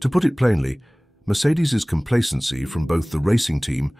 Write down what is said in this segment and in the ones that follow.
To put it plainly, Mercedes' complacency from both the racing team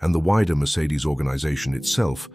and the wider Mercedes organization itself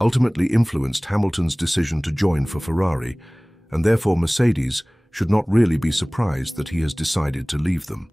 ultimately influenced Hamilton's decision to join for Ferrari, and therefore Mercedes should not really be surprised that he has decided to leave them.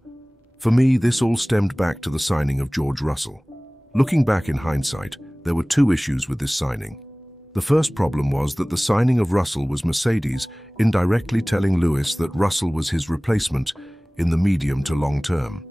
For me, this all stemmed back to the signing of George Russell. Looking back in hindsight, there were two issues with this signing. The first problem was that the signing of Russell was Mercedes indirectly telling Lewis that Russell was his replacement in the medium to long term.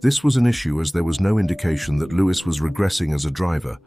This was an issue as there was no indication that Lewis was regressing as a driver,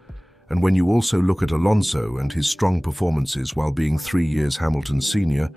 and when you also look at Alonso and his strong performances while being three years Hamilton's senior,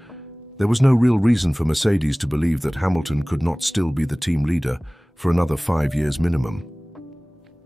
there was no real reason for Mercedes to believe that Hamilton could not still be the team leader for another five years minimum.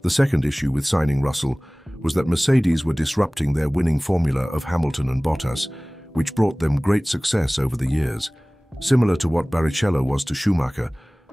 The second issue with signing Russell was that Mercedes were disrupting their winning formula of Hamilton and Bottas, which brought them great success over the years. Similar to what Barrichello was to Schumacher,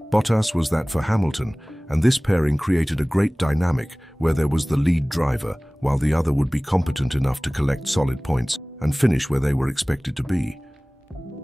Bottas was that for Hamilton, and this pairing created a great dynamic where there was the lead driver, while the other would be competent enough to collect solid points and finish where they were expected to be.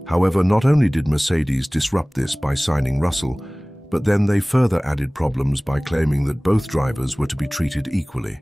However, not only did Mercedes disrupt this by signing Russell, but then they further added problems by claiming that both drivers were to be treated equally.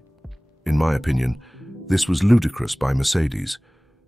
In my opinion, this was ludicrous by Mercedes.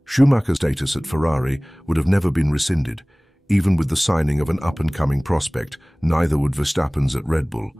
Schumacher's status at Ferrari would have never been rescinded. Even with the signing of an up-and-coming prospect, neither would Verstappen's at Red Bull.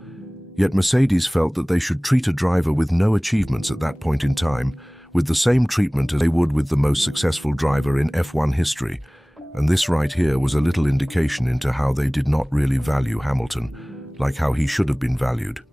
Yet Mercedes felt that they should treat a driver with no achievements at that point in time with the same treatment as they would with the most successful driver in F1 history, and this right here was a little indication into how they did not really value Hamilton, like how he should have been valued.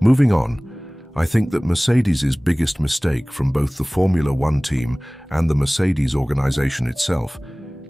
Moving on, I think that Mercedes' biggest mistake from both the Formula One team and the Mercedes organization itself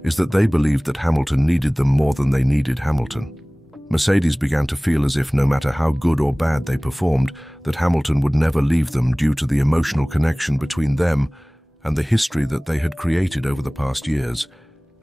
is that they believed that Hamilton needed them more than they needed Hamilton. Mercedes began to feel as if no matter how good or bad they performed, that Hamilton would never leave them due to the emotional connection between them and the history that they had created over the past years,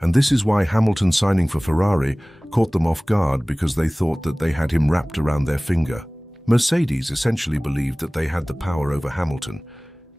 and this is why Hamilton signing for Ferrari caught them off guard because they thought that they had him wrapped around their finger. Mercedes essentially believed that they had the power over Hamilton,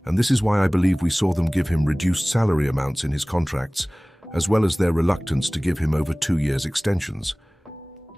and this is why I believe we saw them give him reduced salary amounts in his contracts, as well as their reluctance to give him over two years extensions.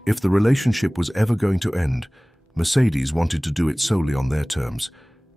If the relationship was ever going to end, Mercedes wanted to do it solely on their terms,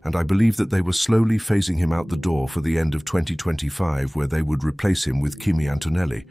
and I believe that they were slowly phasing him out the door for the end of 2025 where they would replace him with Kimi Antonelli.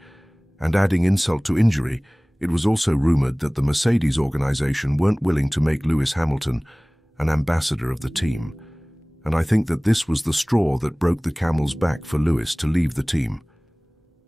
And adding insult to injury, it was also rumoured that the Mercedes organisation weren't willing to make Lewis Hamilton an ambassador of the team. And I think that this was the straw that broke the camel's back for Lewis to leave the team.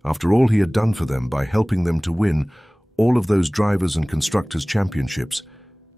After all he had done for them by helping them to win all of those drivers and constructors championships,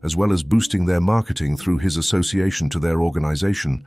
as well as boosting their marketing through his association to their organization,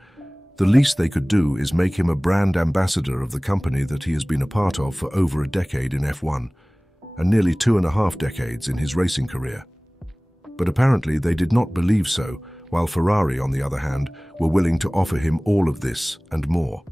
the least they could do is make him a brand ambassador of the company that he has been a part of for over a decade in F1, and nearly two and a half decades in his racing career. But apparently they did not believe so, while Ferrari, on the other hand, were willing to offer him all of this and more.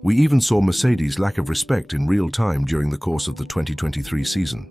We even saw Mercedes' lack of respect in real time during the course of the 2023 season.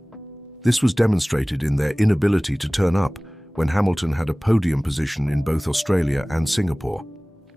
This was demonstrated in their inability to turn up when Hamilton had a podium position in both Australia and Singapore.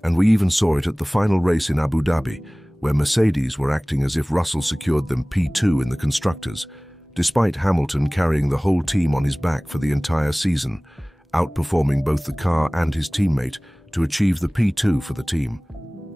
And we even saw it at the final race in Abu Dhabi, where Mercedes were acting as if Russell secured them P2 in the constructors, despite Hamilton carrying the whole team on his back for the entire season, outperforming both the car and his teammate to achieve the P2 for the team.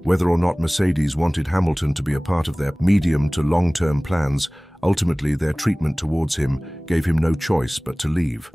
Whether or not Mercedes wanted Hamilton to be a part of their medium to long-term plans, ultimately their treatment towards him gave him no choice but to leave.